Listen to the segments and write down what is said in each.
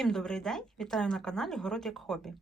Всім добрий день! Вітаю на каналі Город як хобі.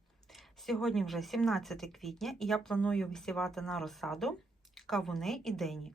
Сьогодні вже 17 квітня і я планую висівати на розсаду кавуни і дині.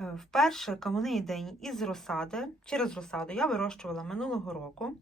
Е, Вперше кавуни і дині із розсади, через розсаду я вирощувала минулого року.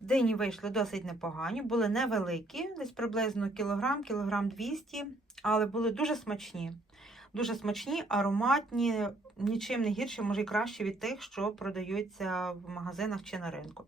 Дині вийшли досить непогані, були невеликі, десь приблизно кілограм, кілограм 200, але були дуже смачні. Дуже смачні, ароматні, нічим не гірші, може і краще від тих, що продаються в магазинах чи на ринку.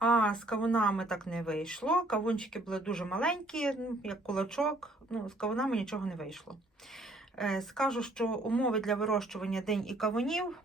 А з кавунами так не вийшло. Кавунчики були дуже маленькі, ну, як кулачок. Ну, з кавунами нічого не вийшло. Е, Скажу, що умови для вирощування день і кавунів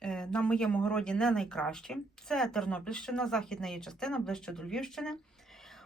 е, на моєму городі не найкращі. Це Тернопільщина, західна її частина, ближче до Львівщини.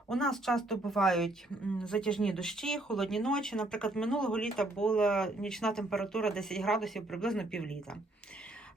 У нас часто бувають затяжні дощі, холодні ночі. Наприклад, минулого літа була нічна температура 10 градусів, приблизно півліта.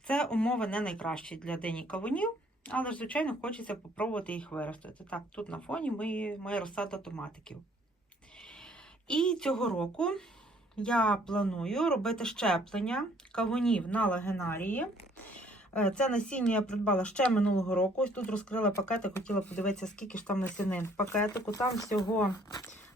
Це умови не найкращі для дині кавунів, але звичайно, хочеться попробувати їх виростити. Так, тут на фоні мої, моя розсада томатиків. І цього року я планую робити щеплення кавунів на лагенарії. Е, Це насіння я придбала ще минулого року. Ось тут розкрила пакетик, хотіла подивитися, скільки ж там насінин в пакетику. Там всього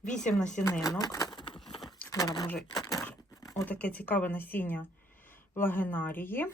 8 насінинок. Зараз може отаке цікаве насіння лагенарії.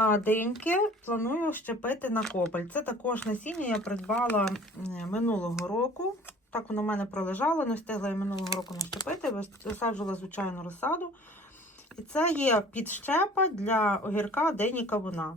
А деньки планую щепити на кобаль. Це також насіння я придбала минулого року. Так воно в мене пролежало, не встигла я минулого року нащепити, висаджувала звичайну розсаду. І це є підщепа для огірка дині кавуна.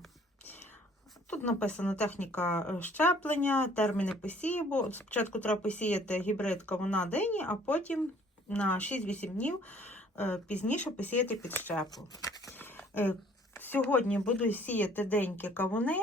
Тут написано техніка е, щеплення, терміни посіву. Спочатку треба посіяти гібрид кавуна дині, а потім на 6-8 днів е, пізніше посіяти підщепу. Сьогодні буду сіяти деньки кавуни.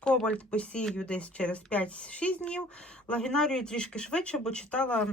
Ковальт посію десь через 5-6 днів. Лагінарію трішки швидше, бо читала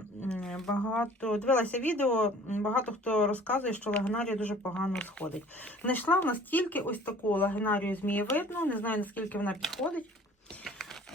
багато, дивилася відео, багато хто розказує, що лагінарія дуже погано сходить. Знайшла в нас тільки ось таку лагінарію змієвидну, не знаю наскільки вона підходить.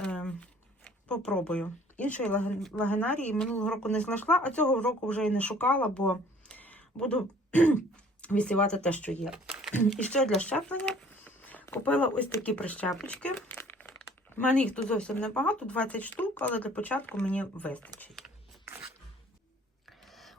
Ем, Попробую. Іншої лагінарії минулого року не знайшла, а цього року вже і не шукала, бо буду висівати те, що є. І ще для щеплення купила ось такі прищепочки. У мене їх тут зовсім небагато, 20 штук, але для початку мені вистачить.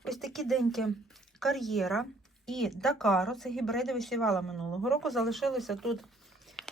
Ось такі деньки кар'єра і Дакаро, це гібриди висівала минулого року. Залишилося тут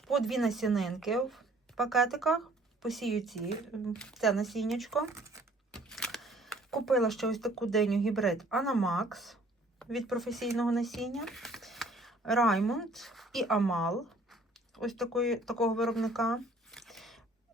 по дві насінинки в пакетиках. Посію ці, це насіннячко. Купила ще ось таку деню гібрид Anamax від професійного насіння. Раймонд і Амал. Ось такої, такого виробника.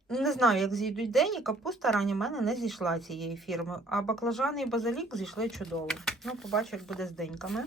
Не знаю, як зійдуть день, і капуста рані в мене не зійшла цієї фірми. А баклажани і базилік зійшли чудово. Ну, побачу, як буде з деньками.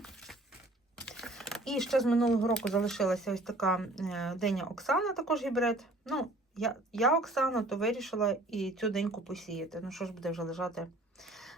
І ще з минулого року залишилася ось така е, деня Оксана, також гібрид. Ну, я, я Оксана, то вирішила і цю деньку посіяти. Ну, що ж буде вже лежати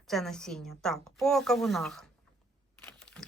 це насіння. Так, по кавунах.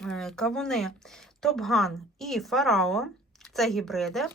Е, Кавуни Топган і Фарао це гібриди.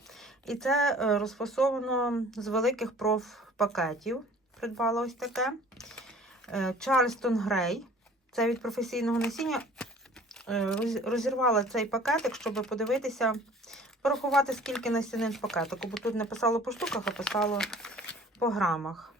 І це е, розфасовано з великих профпакетів. Придбала ось таке. Чарльстон Грей. Це від професійного насіння. Е, Розірвала цей пакетик, щоб подивитися, порахувати, скільки насінин в пакетику. Бо тут не писало по штуках, а писало по грамах.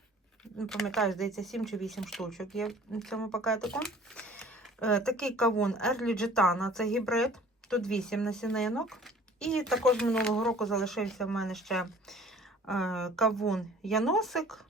Не пам'ятаю, здається, 7 чи 8 штучок є в цьому пакетику. Е, Такий кавун Early Gitana, це гібрид. Тут 8 насінинок. І також минулого року залишився в мене ще е, кавун Яносик.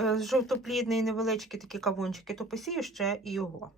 Е, жовтоплідний, невеличкі такі кавунчики, то посію ще і його.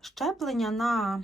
Щеплення на,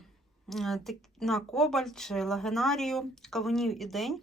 е, на кобальт чи лагенарію кавунів і день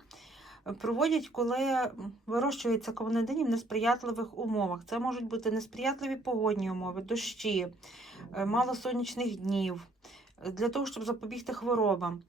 проводять, коли вирощується кавунидині в несприятливих умовах. Це можуть бути несприятливі погодні умови, дощі, мало сонячних днів, для того, щоб запобігти хворобам.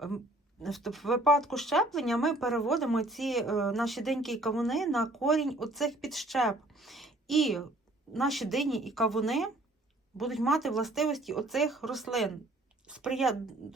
Ем, В випадку щеплення ми переводимо ці е, наші деньки і кавуни на корінь оцих підщеп. І наші дині і кавуни будуть мати властивості оцих рослин,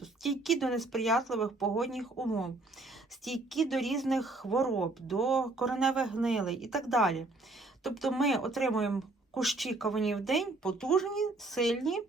стійкі до несприятливих погодних умов, стійкі до різних хвороб, до кореневих гнилей і так далі. Тобто ми отримуємо кущі кавунів день потужні, сильні,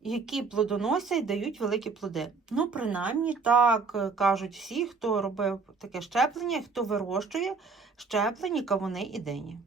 які плодоносять, дають великі плоди. Ну, принаймні, так е, кажуть всі, хто робив таке щеплення, хто вирощує щеплені кавуни і дині.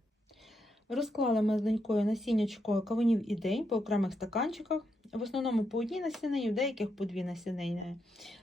Розклали ми з донькою насіннячко кавунів і день по окремих стаканчиках. В основному по одній насінині, в деяких по дві насінини,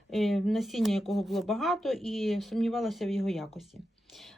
е, насіння якого було багато, і сумнівалася в його якості.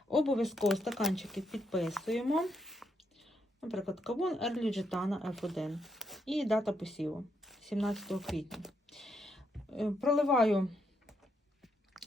Обов'язково стаканчики підписуємо. Наприклад, кавун Ерліджетана F1 і дата посіву 17 квітня. Е, Проливаю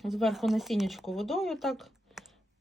зверху насіннячку водою, так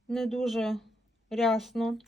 не дуже рясно.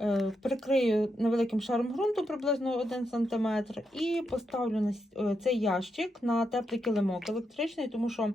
Е, Прикрию невеликим шаром ґрунту приблизно 1 см і поставлю е, цей ящик на теплий килимок електричний, тому що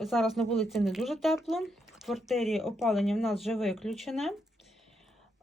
зараз на вулиці не дуже тепло. В квартирі опалення в нас вже виключене.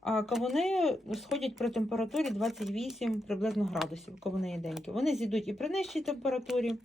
А кавуни сходять при температурі 28 приблизно градусів. Кавуни єденькі. Вони зійдуть і при нижчій температурі,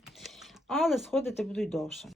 але сходити будуть довше.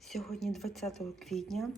Сьогодні 20 квітня.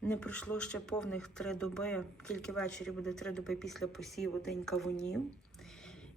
Не пройшло ще повних три доби, тільки ввечері буде три доби після посіву день кавунів.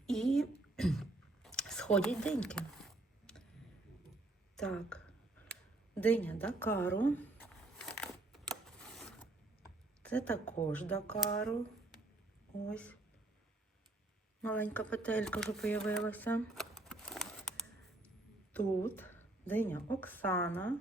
І сходять деньки. Так, диня Дакару. Це також Дакару. Ось. Маленька петелька вже появилася. Тут диня Оксана.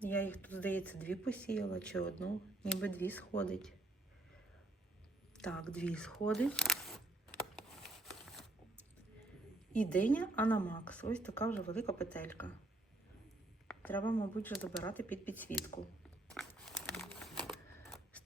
Я їх тут, здається, дві посіяла чи одну, ніби дві сходить. Так, дві сходить. І диня Анамакс. Ось така вже велика петелька. Треба, мабуть, вже забирати під підсвітку.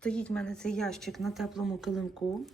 Стоїть в мене цей ящик на теплому килимку.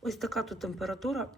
Ось така тут температура.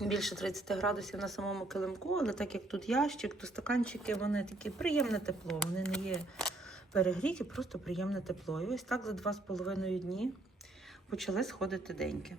Більше 30 градусів на самому килимку, але так як тут ящик, то стаканчики вони такі приємне тепло. Вони не є перегріті, просто приємне тепло. І ось так за 2,5 дні почали сходити деньки.